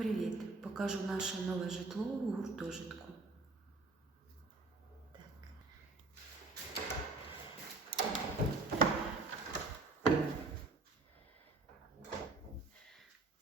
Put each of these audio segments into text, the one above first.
Привіт! Покажу наше нове житло у гуртожитку. Так.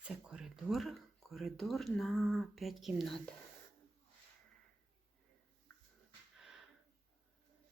Це коридор. Коридор на 5 кімнат.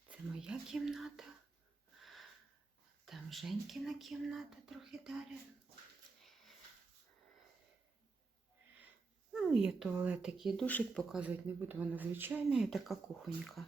Це моя кімната. Там Женькіна кімната трохи далі. Є туалет такий душик, показувати не буду, вона звичайна, і така кухонька.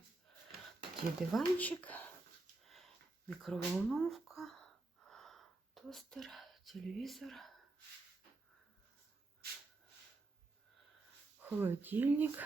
Тут є диванчик, мікроволновка, тостер, телевізор, холодильник.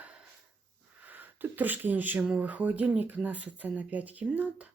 Тут трошки інші умови. Холодильник у нас оце на 5 кімнат,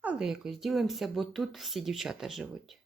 але якось ділимося, бо тут всі дівчата живуть.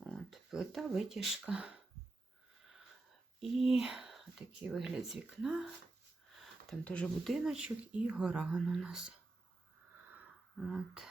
От, плита, витяжка. І такий вигляд з вікна. Там теж будиночок і горан у нас. От.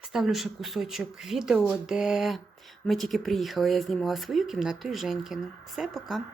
Вставлю ще кусочок відео, де ми тільки приїхали. Я знімала свою кімнату і Женькину. Все, пока.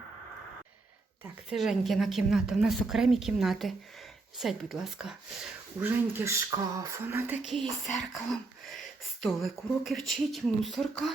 Так, це Женькина кімната. У нас окремі кімнати. Сядь, будь ласка. У Женьки шкаф, вона такий з зеркалом. Столик, уроки вчить, мусорка.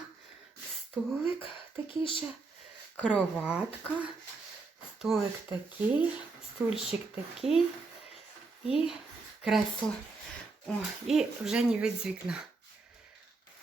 Столик такий ще. Кроватка, столик такий, стульчик такий і кресло. О, і вже не вид з вікна.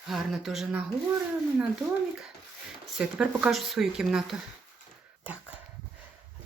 Гарно теж на гори, на домик. Все, тепер покажу свою кімнату. Так,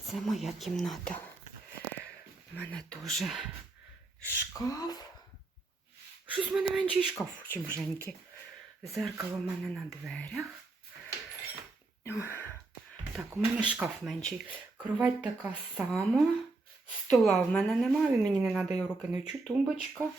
це моя кімната. У мене теж шкаф. Щось в мене менший шкаф, чим Женьки. Зеркало в мене на дверях. Так, у мене шкаф менший. Кровать така сама. Стола в мене немає, мені не треба, я руки не вчу. Тумбочка,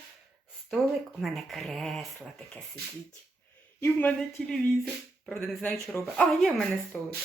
столик. У мене кресло таке сидить. І в мене телевізор. Правда, не знаю, що робить. А, є в мене столик.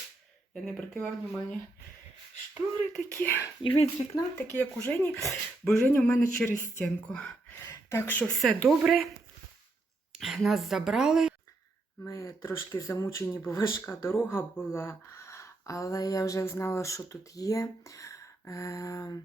Я не обратила внимання. Штори такі. І вид з вікна, такий, як у Жені, бо Женя в мене через стінку. Так що все добре. Нас забрали. Ми трошки замучені, бо важка дорога була. Але я вже знала, що тут є. Е,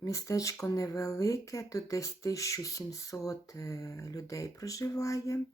містечко невелике, тут десь 1700 е, людей проживає,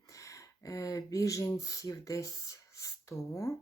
е, біженців десь 100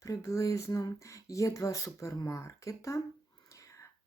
приблизно. Є два супермаркета.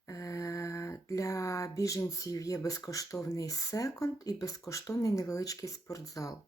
Е, для біженців є безкоштовний секонд і безкоштовний невеличкий спортзал.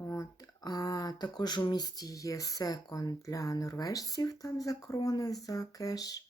От. А також у місті є секонд для норвежців, там за крони, за кеш.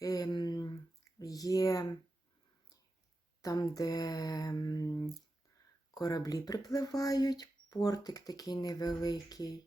Ем, є там, де кораблі припливають, портик такий невеликий.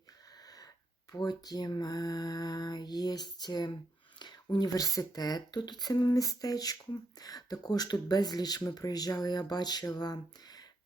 Потім е, є університет тут у цьому містечку. Також тут безліч ми проїжджали, я бачила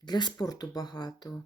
для спорту багато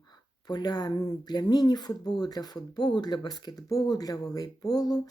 поля для міні-футболу, для футболу, для баскетболу, для волейболу.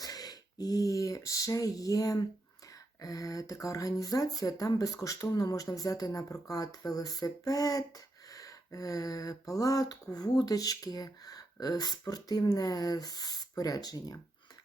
І ще є е, така організація, там безкоштовно можна взяти на прокат велосипед, е, палатку, вудочки, е, спортивне спорядження.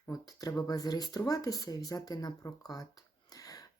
От, Треба зареєструватися і взяти на прокат.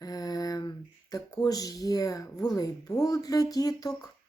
Е, також є волейбол для діток.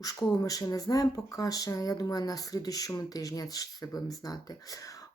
У школу ми ще не знаємо поки що. Я думаю, на слідущому тижні це будемо знати.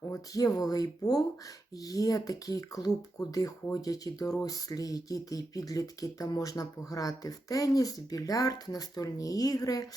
От Є волейбол, є такий клуб, куди ходять і дорослі, і діти, і підлітки. Там можна пограти в теніс, в більярд, в настольні ігри.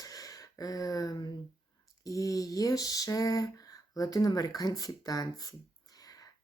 І є ще латиноамериканці танці.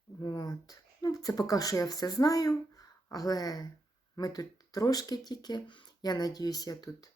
От. Ну, Це поки що я все знаю, але ми тут трошки тільки. Я надіюся, я тут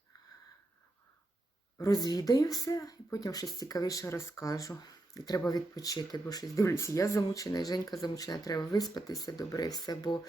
розвідаю все і потім щось цікавіше розкажу. І треба відпочити, бо щось дивлюся, я замучена, і Женька замучена, треба виспатися добре і все. Бо,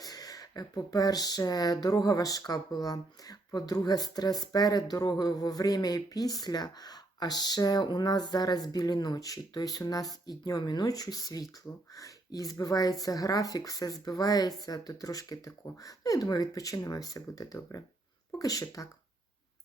е, по-перше, дорога важка була. По-друге, стрес перед дорогою во время і після. А ще у нас зараз білі ночі. Тобто у нас і днем, і ночі світло. І збивається графік, все збивається, то трошки тако. Ну, я думаю, відпочинемо і все буде добре. Поки що так.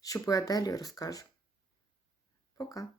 Що я далі розкажу. Пока.